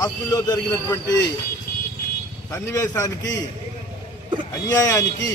హాస్పిటల్లో జరిగినటువంటి సన్నివేశానికి అన్యాయానికి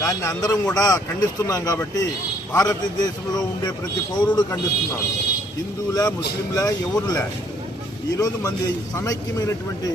దాన్ని అందరం కూడా ఖండిస్తున్నాం కాబట్టి భారతదేశంలో ఉండే ప్రతి పౌరుడు ఖండిస్తున్నాడు. హిందువులా ముస్లింలా ఎవరులే? ఈరోజు మంది సమైక్యమైనటువంటి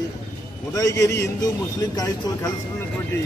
ఉదయగిరి హిందూ ముస్లిం క్రైస్తవులు కలుసుకున్నటువంటి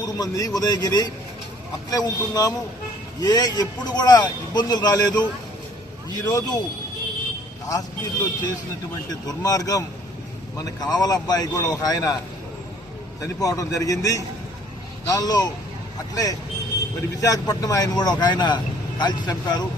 ఊరు మంది ఉదయగిరి. అట్లే ఉంటున్నాము. ఏ ఎప్పుడు కూడా ఇబ్బందులు రాలేదు. ఈరోజు కాశ్మీర్లో చేసినటువంటి దుర్మార్గం మన కావల అబ్బాయి కూడా ఒక ఆయన చనిపోవడం జరిగింది. దానిలో అట్లే మరి విశాఖపట్నం ఆయన కూడా ఒక ఆయన కాల్చి చంపారు.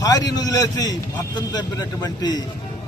భార్యను వదిలేసి భర్తను చంపినటువంటి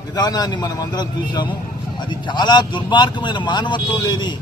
విధానాన్ని మనం అందరం చూసాము అది చాలా దుర్మార్గమైన మానవత్వం లేని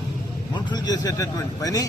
మనుషులు చేసేటటువంటి పని.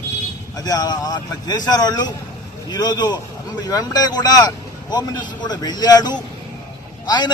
అది అట్లా చేశారు వాళ్ళు. ఈరోజు వెంబడే కూడా హోమ్ మినిస్టర్ కూడా వెళ్ళాడు. ఆయన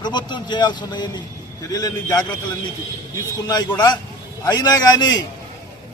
ప్రభుత్వం చేయాల్సి ఉన్నాయని చర్యలన్నీ జాగ్రత్తలన్నీ తీసుకున్నాయి కూడా. అయినా కానీ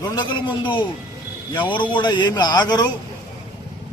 దుండగుల ముందు ఎవరు కూడా ఏమి ఆగరు.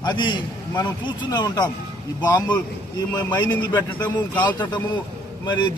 అది మనం చూస్తూనే ఉంటాం. ఈ బాంబు ఈ మ- మైనింగ్లు పెట్టడము కాల్చటము మరి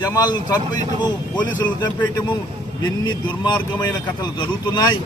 జమాలను చంపేయటము పోలీసులను చంపేయటము ఎన్ని దుర్మార్గమైన కథలు జరుగుతున్నాయి.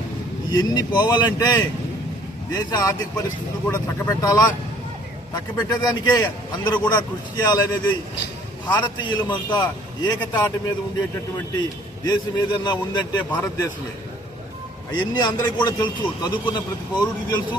ఎన్ని పోవాలంటే దేశ ఆర్థిక పరిస్థితులు కూడా చక్కబెట్టాలా? చక్కబెట్టేదానికే అందరూ కూడా కృషి చేయాలనేది భారతీయులమంతా ఏకతాటి మీద ఉండేటటువంటి దేశం ఏదన్నా ఉందంటే భారతదేశమే. అవన్నీ అందరికీ కూడా తెలుసు. చదువుకున్న ప్రతి పౌరుడికి తెలుసు.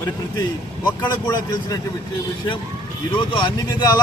మరి ప్రతి ఒక్కడికి కూడా తెలిసినటువంటి విషయం ఈరోజు అన్ని విధాల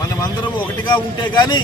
మనం అందరం ఒకటిగా ఉంటే కానీ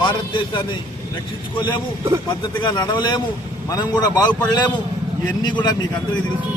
భారతదేశాన్ని రక్షించుకోలేము పద్ధతిగా నడవలేము మనం కూడా బాగుపడలేము ఇవన్నీ కూడా మీకు అందరికీ తెలుసు.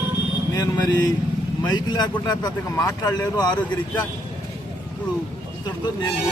నేను మరి మైక్ లేకుండా పెద్దగా మాట్లాడలేరు ఆరోగ్యరీత్యా. ఇప్పుడు ఇంతటితో నేను